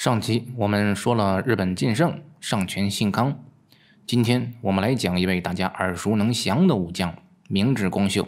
上集我们说了日本近胜上权信康，今天我们来讲一位大家耳熟能详的武将明智光秀。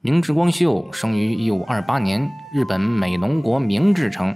明智光秀生于一五二八年日本美浓国明治城，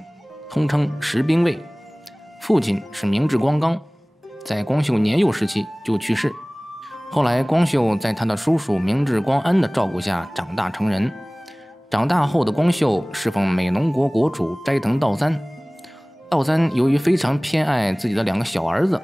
通称石兵卫。父亲是明智光纲，在光秀年幼时期就去世。后来光秀在他的叔叔明智光安的照顾下长大成人。长大后的光秀侍奉美浓国国主斋藤道三，道三由于非常偏爱自己的两个小儿子，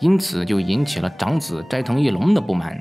因此就引起了长子斋藤义龙的不满。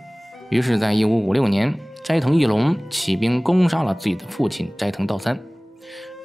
于是，在一五五六年，斋藤义龙起兵攻杀了自己的父亲斋藤道三。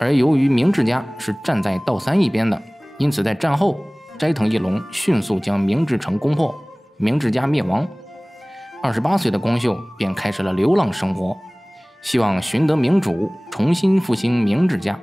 而由于明治家是站在道三一边的，因此在战后，斋藤义龙迅速将明治城攻破，明治家灭亡。二十八岁的光秀便开始了流浪生活。希望寻得明主，重新复兴明治家。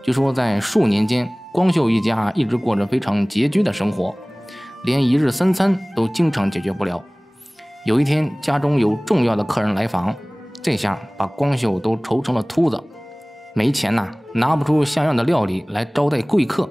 据说在数年间，光秀一家一直过着非常拮据的生活，连一日三餐都经常解决不了。有一天，家中有重要的客人来访，这下把光秀都愁成了秃子，没钱呐，拿不出像样的料理来招待贵客。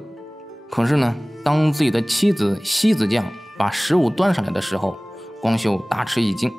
可是呢，当自己的妻子西子酱把食物端上来的时候，光秀大吃一惊。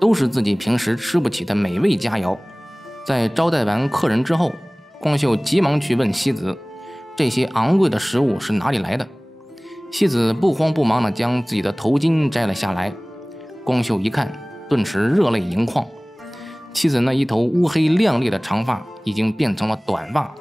都是自己平时吃不起的美味佳肴。在招待完客人之后，光秀急忙去问西子：“这些昂贵的食物是哪里来的？”西子不慌不忙地将自己的头巾摘了下来。光秀一看，顿时热泪盈眶。妻子那一头乌黑亮丽的长发已经变成了短发，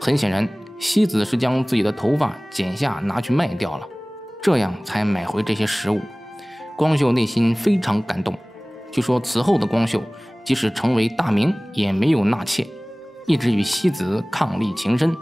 很显然，西子是将自己的头发剪下拿去卖掉了，这样才买回这些食物。光秀内心非常感动。据说此后的光秀，即使成为大名，也没有纳妾，一直与西子伉俪情深。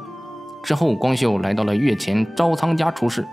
之后，光秀来到了月前招仓家出仕，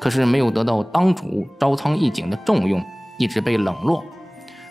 可是没有得到当主招仓义景的重用，一直被冷落。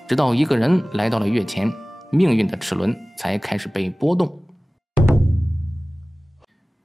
直到一个人来到了月前，命运的齿轮才开始被波动。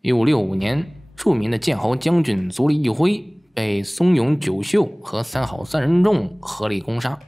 一五六五年，著名的剑豪将军足利义辉被松永久秀和三好三人众合力攻杀。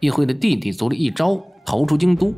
议会的弟弟足利义昭逃出京都，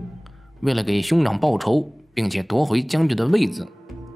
为了给兄长报仇，并且夺回将军的位子，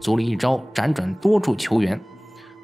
足利义昭辗转多处求援，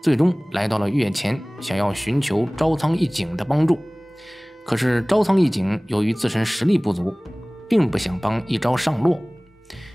最终来到了月前，想要寻求朝仓义景的帮助。可是朝仓义景由于自身实力不足，并不想帮义昭上洛，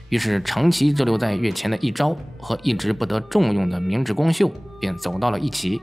于是长期滞留在月前的义昭和一直不得重用的明智光秀便走到了一起。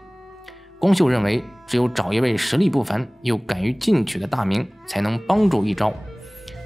光秀认为，只有找一位实力不凡又敢于进取的大名，才能帮助一招。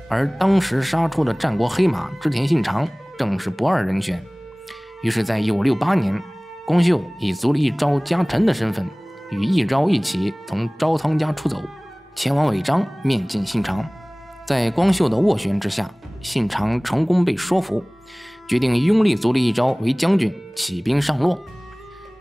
而当时杀出的战国黑马织田信长，正是不二人选。于是，在一五六八年，光秀以足利义昭家臣的身份，与义昭一起从朝仓家出走，前往尾张面见信长。在光秀的斡旋之下，信长成功被说服，决定拥立足利义昭为将军，起兵上洛。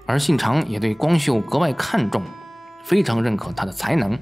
而信长也对光秀格外看重，非常认可他的才能。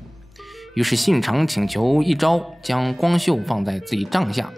于是信长请求一朝将光秀放在自己帐下，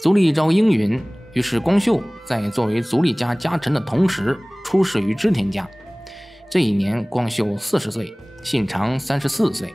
足利一朝应允。于是光秀在作为足利家家臣的同时，出仕于织田家。这一年，光秀四十岁，信长三十四岁。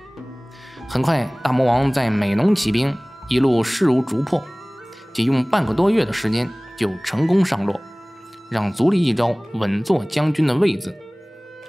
很快，大魔王在美浓起兵，一路势如竹破，仅用半个多月的时间就成功上洛。让足利义昭稳坐将军的位子。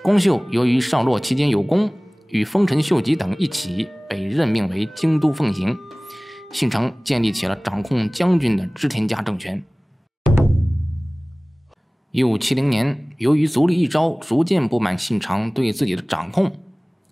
光秀由于上洛期间有功，与丰臣秀吉等一起被任命为京都奉行。信长建立起了掌控将军的织田家政权。一五七零年，由于足利义昭逐渐不满信长对自己的掌控，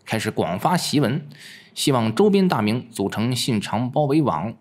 开始广发檄文，希望周边大名组成信长包围网。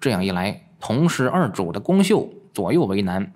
这样一来，同是二主的光秀左右为难。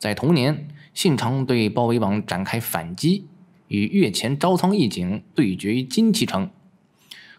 在同年，信长对包围网展开反击，与越前朝仓义景对决于金崎城。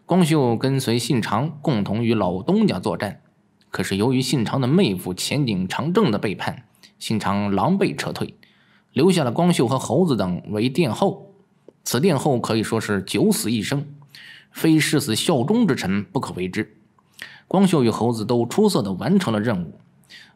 光秀跟随信长共同与老东家作战，可是由于信长的妹夫前景长政的背叛，信长狼狈撤退，留下了光秀和猴子等为殿后。此殿后可以说是九死一生，非誓死效忠之臣不可为之。光秀与猴子都出色的完成了任务。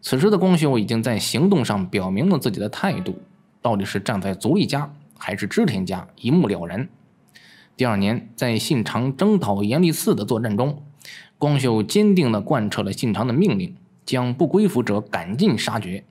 此时的光秀已经在行动上表明了自己的态度，到底是站在足利家还是织田家，一目了然。第二年，在信长征讨严立寺的作战中，光秀坚定地贯彻了信长的命令，将不归服者赶尽杀绝。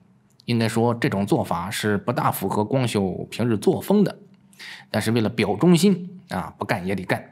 应该说这种做法是不大符合光秀平日作风的。但是为了表忠心啊，不干也得干。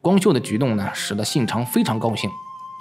光秀的举动呢，使得信长非常高兴，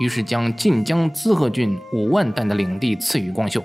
于是将晋江滋贺郡五万担的领地赐予光秀，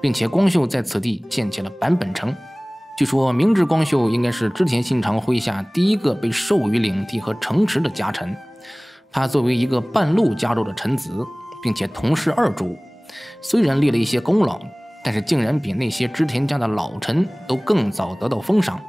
并且光秀在此地建起了坂本城。据说明治光秀应该是织田信长麾下第一个被授予领地和城池的家臣。他作为一个半路加入的臣子，并且同是二主，虽然立了一些功劳，但是竟然比那些织田家的老臣都更早得到封赏，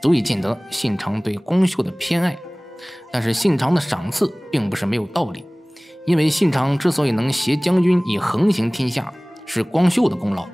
足以见得信长对光秀的偏爱。但是信长的赏赐并不是没有道理，因为信长之所以能挟将军以横行天下，是光秀的功劳。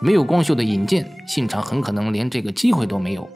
没有光秀的引荐，信长很可能连这个机会都没有。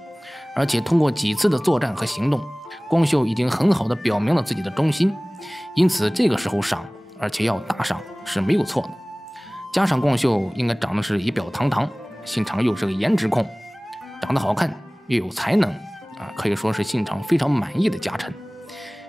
而且通过几次的作战和行动，光秀已经很好的表明了自己的忠心，因此这个时候赏，而且要大赏是没有错的。加上光秀应该长得是仪表堂堂，信长又是个颜值控，长得好看又有才能。啊，可以说是信长非常满意的家臣，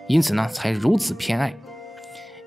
因此呢，才如此偏爱。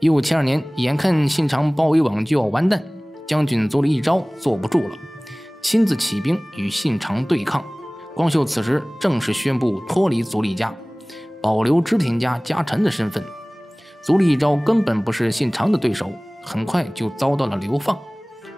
一五七二年，眼看信长包围网就要完蛋，将军足利义昭坐不住了，亲自起兵与信长对抗。光秀此时正式宣布脱离足利家，保留织田家家臣的身份。足利义昭根本不是信长的对手，很快就遭到了流放，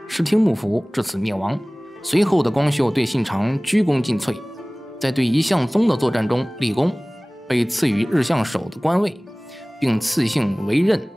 室町幕府至此灭亡。随后的光秀对信长鞠躬尽瘁。在对一向宗的作战中立功，被赐予日向守的官位，并赐姓为任。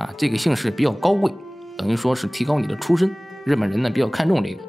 啊，这个姓氏比较高贵，等于说是提高你的出身。日本人呢比较看重这个。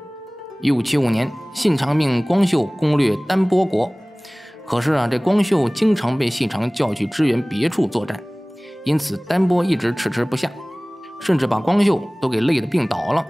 一五七五年，信长命光秀攻略丹波国，可是啊，这光秀经常被信长叫去支援别处作战，因此丹波一直迟迟不下，甚至把光秀都给累得病倒了。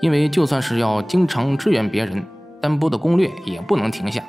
因为就算是要经常支援别人，丹波的攻略也不能停下。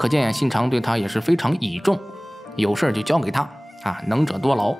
可见信长对他也是非常倚重，有事就交给他啊，能者多劳。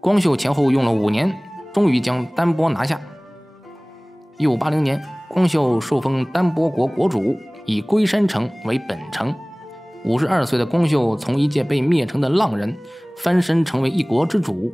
光秀前后用了五年，终于将丹波拿下。一五八零年，光秀受封丹波国国主，以龟山城为本城。五十二岁的光秀从一介被灭城的浪人，翻身成为一国之主，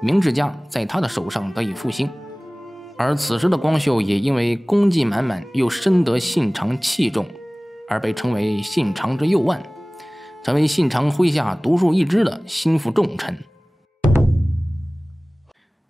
明治家在他的手上得以复兴。而此时的光秀也因为功绩满满，又深得信长器重。而被称为信长之右腕，成为信长麾下独树一帜的心腹重臣。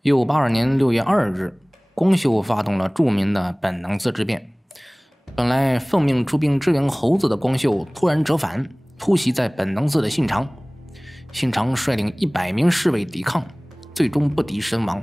一五八二年六月二日，光秀发动了著名的本能寺之变。本来奉命出兵支援猴子的光秀突然折返，突袭在本能寺的信长。信长率领一百名侍卫抵抗，最终不敌身亡。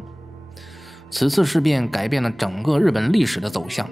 此次事变改变了整个日本历史的走向。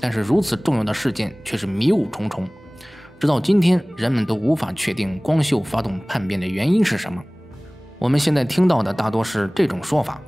但是如此重要的事件却是迷雾重重，直到今天，人们都无法确定光秀发动叛变的原因是什么。我们现在听到的大多是这种说法，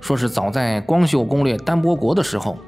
说是早在光秀攻略丹波国的时候，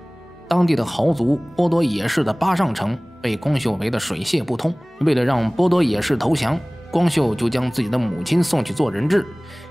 当地的豪族波多野氏的八上城被光秀围得水泄不通。为了让波多野氏投降，光秀就将自己的母亲送去做人质，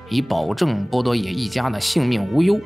以保证波多野一家的性命无忧。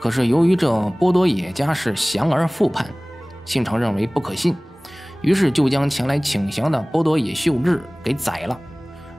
可是由于这波多野家是降而复叛。信长认为不可信，于是就将前来请降的波多野秀治给宰了。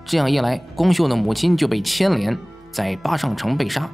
这样一来，光秀的母亲就被牵连，在八上城被杀。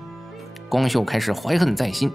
光秀开始怀恨在心。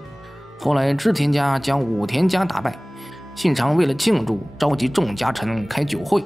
后来织田家将武田家打败，信长为了庆祝，召集众家臣开酒会。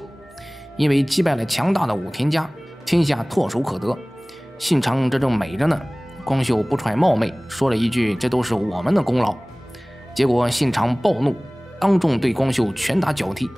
因为击败了强大的武田家，天下唾手可得。信长这正美着呢，光秀不揣冒昧说了一句：“这都是我们的功劳。”结果信长暴怒。当众对光秀拳打脚踢，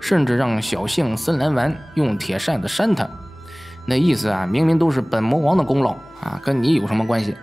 甚至让小姓森兰丸用铁扇子扇他。那意思啊，明明都是本魔王的功劳啊，跟你有什么关系？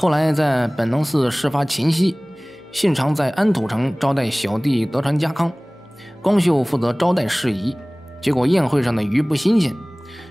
后来在本能寺事发前夕，信长在安土城招待小弟德川家康，光秀负责招待事宜。结果宴会上的鱼不新鲜，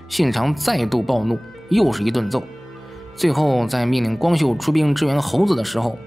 信长再度暴怒，又是一顿揍。最后在命令光秀出兵支援猴子的时候，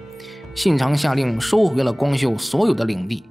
信长下令收回了光秀所有的领地。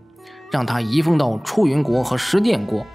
让他移封到出云国和石见国，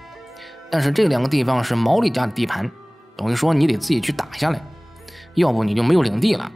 但是这两个地方是毛利家的地盘，等于说你得自己去打下来，要不你就没有领地了。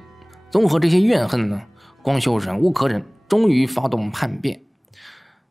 综合这些怨恨呢，光秀忍无可忍，终于发动叛变。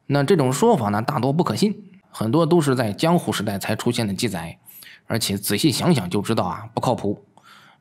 那这种说法呢，大多不可信，很多都是在江户时代才出现的记载，而且仔细想想就知道啊，不靠谱。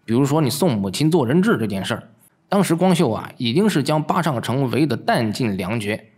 比如说你送母亲做人质这件事儿，当时光秀啊已经是将八上城围得弹尽粮绝。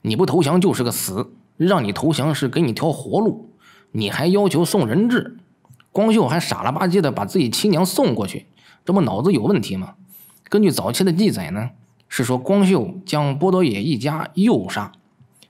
你不投降就是个死，让你投降是给你条活路，你还要求送人质，光秀还傻了吧唧的把自己亲娘送过去，这不脑子有问题吗？根据早期的记载呢，是说光秀将波多野一家诱杀，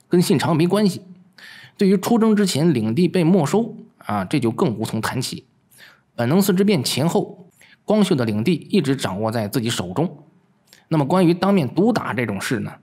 跟信长没关系。对于出征之前领地被没收啊，这就更无从谈起。本能寺之变前后，光秀的领地一直掌握在自己手中。那么关于当面毒打这种事呢，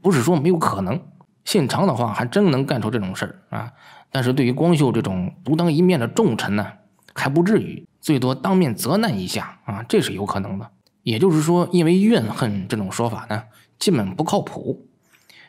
不是说没有可能，信长的话还真能干出这种事儿啊。但是对于光秀这种独当一面的重臣呢，还不至于，最多当面责难一下啊，这是有可能的。也就是说，因为怨恨这种说法呢，基本不靠谱，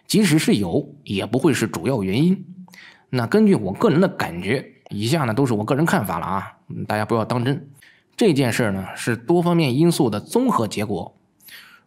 即使是有，也不会是主要原因。那根据我个人的感觉，以下呢都是我个人看法了啊，大家不要当真。这件事呢是多方面因素的综合结果。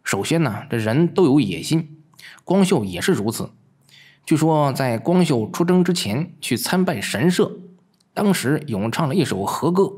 首先呢，这人都有野心，光秀也是如此。据说在光秀出征之前去参拜神社，当时咏唱了一首和歌。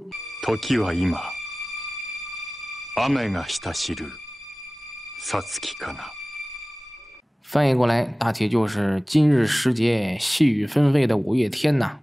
翻译过来，大体就是今日时节细雨纷飞的五月天呐。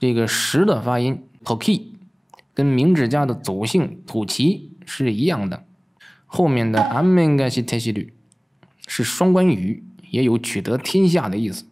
这个“时”的发音 “toki”，跟明治家的祖姓土岐是一样的。后面的 “amenga shi teshiru” 是双关语，也有取得天下的意思。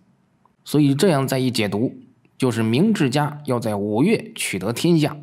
所以这样再一解读，就是明治家要在五月取得天下。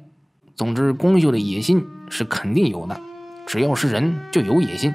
总之，公秀的野心是肯定有的。只要是人，就有野心，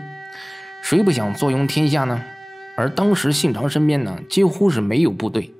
谁不想坐拥天下呢？而当时信长身边呢，几乎是没有部队，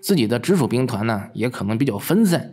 自己的直属兵团呢，也可能比较分散，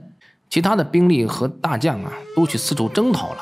其他的兵力和大将啊，都去四处征讨了，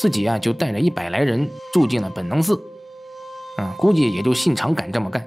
自己啊，就带着一百来人住进了本能寺。啊，估计也就信长敢这么干，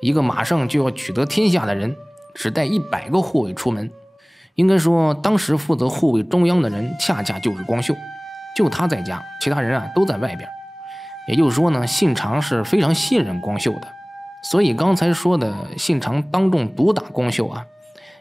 一个马上就要取得天下的人，只带一百个护卫出门。应该说，当时负责护卫中央的人，恰恰就是光秀，就他在家，其他人啊都在外边。也就是说呢，信长是非常信任光秀的，所以刚才说的信长当众毒打光秀啊，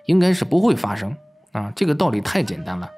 应该是不会发生啊。这个道理太简单了，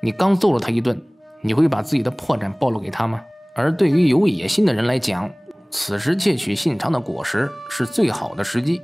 你刚揍了他一顿，你会把自己的破绽暴露给他吗？而对于有野心的人来讲，此时窃取信长的果实是最好的时机。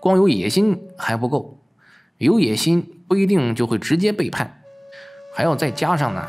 光有野心还不够，有野心不一定就会直接背叛，还要再加上呢，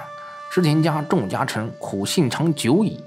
织田家众家臣苦信长久矣。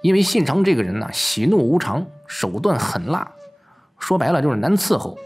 因为信长这个人呢，喜怒无常，手段狠辣，说白了就是难伺候。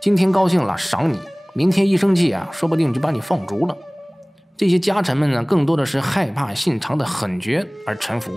今天高兴了赏你，明天一生气啊，说不定就把你放逐了。这些家臣们呢，更多的是害怕信长的狠绝而臣服。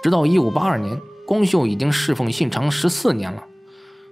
直到一五八二年，光秀已经侍奉信长十四年了。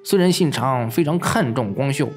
虽然信长非常看重光秀，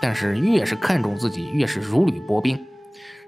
但是越是看重自己，越是如履薄冰。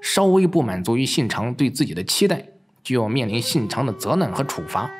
稍微不满足于信长对自己的期待。就要面临信长的责难和处罚。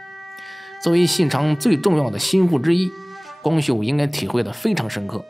作为信长最重要的心腹之一，光秀应该体会的非常深刻。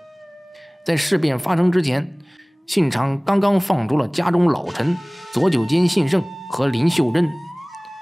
在事变发生之前，信长刚刚放逐了家中老臣佐久间信胜和林秀贞，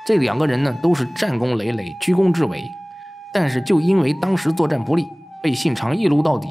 这两个人呢都是战功累累、居功至伟，但是就因为当时作战不利，被信长一撸到底。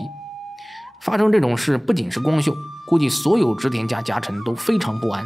发生这种事，不仅是光秀，估计所有织田家家臣都非常不安。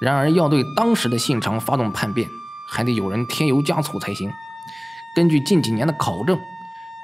然而，要对当时的信长发动叛变，还得有人添油加醋才行。根据近几年的考证，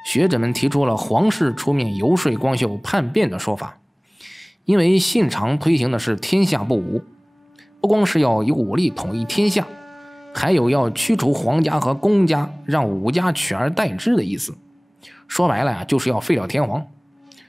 学者们提出了皇室出面游说光秀叛变的说法。因为信长推行的是天下不武，不光是要以武力统一天下，还有要驱除皇家和公家，让武家取而代之的意思。说白了呀，就是要废掉天皇。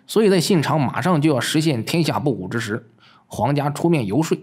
所以在信长马上就要实现天下不武之时，皇家出面游说。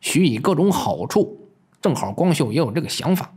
许以各种好处，正好光秀也有这个想法，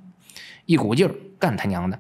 一股劲儿干他娘的！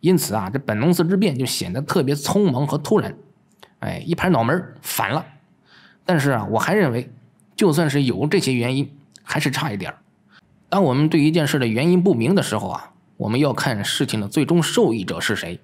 因此啊，这本能寺之变就显得特别匆忙和突然。哎，一拍脑门反了。但是啊，我还认为，就算是有这些原因，还是差一点当我们对一件事的原因不明的时候啊，我们要看事情的最终受益者是谁。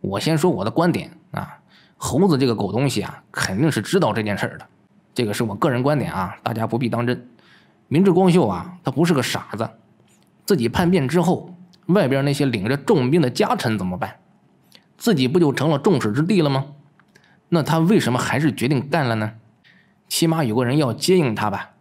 我先说我的观点啊，猴子这个狗东西啊，肯定是知道这件事儿的。这个是我个人观点啊，大家不必当真。明治光秀啊，他不是个傻子，自己叛变之后，外边那些领着重兵的家臣怎么办？自己不就成了众矢之的了吗？那他为什么还是决定干了呢？起码有个人要接应他吧，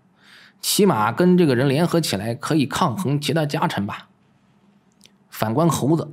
起码跟这个人联合起来可以抗衡其他家臣吧。反观猴子，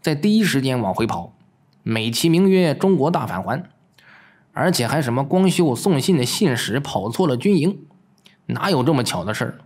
在第一时间往回跑，美其名曰中国大返还，而且还什么光秀送信的信使跑错了军营，哪有这么巧的事儿？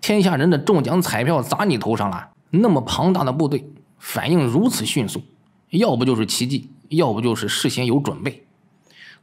天下人的中奖彩票砸你头上了，那么庞大的部队反应如此迅速，要不就是奇迹，要不就是事先有准备。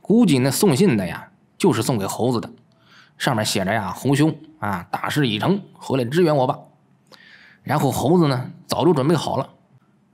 估计那送信的呀，就是送给猴子的。上面写着呀：“猴兄啊，大事已成，回来支援我吧。”然后猴子呢，早就准备好了，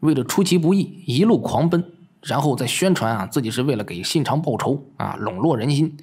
为了出其不意，一路狂奔，然后再宣传啊，自己是为了给信长报仇啊，笼络人心。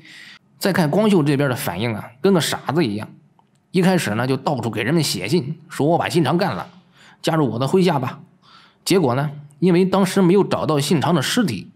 再看光秀这边的反应啊，跟个傻子一样。一开始呢，就到处给人们写信，说我把信长干了，加入我的麾下吧。结果呢，因为当时没有找到信长的尸体，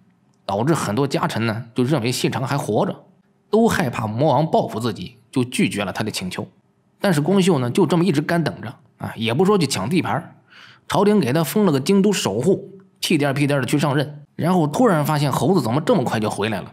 导致很多家臣呢，就认为信长还活着，都害怕魔王报复自己。就拒绝了他的请求，但是光秀呢，就这么一直干等着啊，也不说去抢地盘朝廷给他封了个京都守护，屁颠屁颠的去上任，然后突然发现猴子怎么这么快就回来了，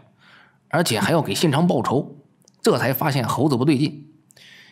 而且还要给信长报仇，这才发现猴子不对劲，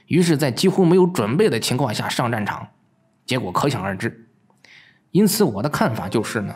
于是，在几乎没有准备的情况下上战场，结果可想而知。因此，我的看法就是呢，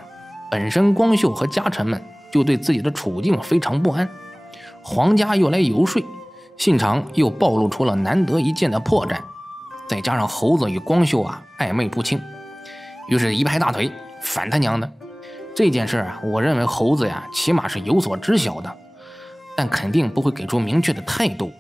本身光秀和家臣们就对自己的处境非常不安，皇家又来游说。信长又暴露出了难得一见的破绽，再加上猴子与光秀啊暧昧不清，于是，一拍大腿，反他娘的！这件事啊，我认为猴子呀，起码是有所知晓的，但肯定不会给出明确的态度，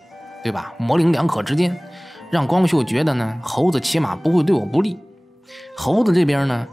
对吧？模棱两可之间，让光秀觉得呢，猴子起码不会对我不利。猴子这边呢，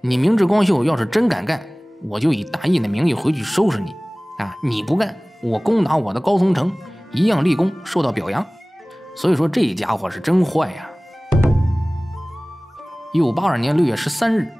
你明知光秀要是真敢干，我就以大义的名义回去收拾你啊！你不干，我攻打我的高松城。一样立功，受到表扬，所以说这家伙是真坏呀。一五八二年六月十三日，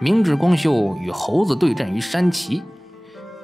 明智光秀与猴子对阵于山崎。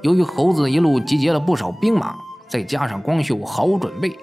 由于猴子一路集结了不少兵马，再加上光秀毫无准备，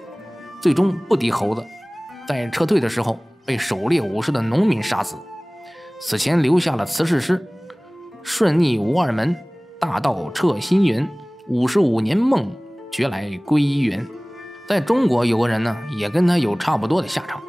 最终不敌猴子。在撤退的时候，被狩猎武士的农民杀死。此前留下了辞世诗：“顺逆无二门，大道彻心园。五十五年梦，觉来归一园。”在中国有个人呢，也跟他有差不多的下场。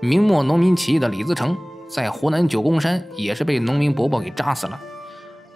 明末农民起义的李自成，在湖南九宫山也是被农民伯伯给扎死了。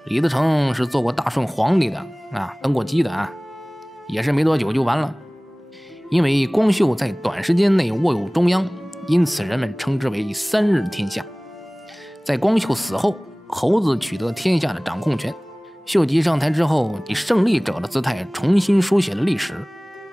李自成是做过大顺皇帝的啊，登过基的啊，也是没多久就完了。因为光秀在短时间内握有中央，因此人们称之为三日天下。在光秀死后，猴子取得天下的掌控权。秀吉上台之后，以胜利者的姿态重新书写了历史。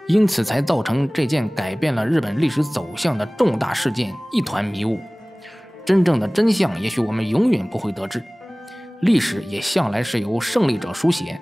因此才造成这件改变了日本历史走向的重大事件一团迷雾，真正的真相也许我们永远不会得知。历史也向来是由胜利者书写。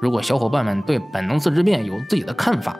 如果小伙伴们对本能寺之变有自己的看法，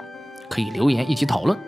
可以留言一起讨论。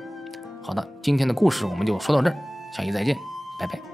好的，今天的故事我们就说到这儿，下期再见，拜拜。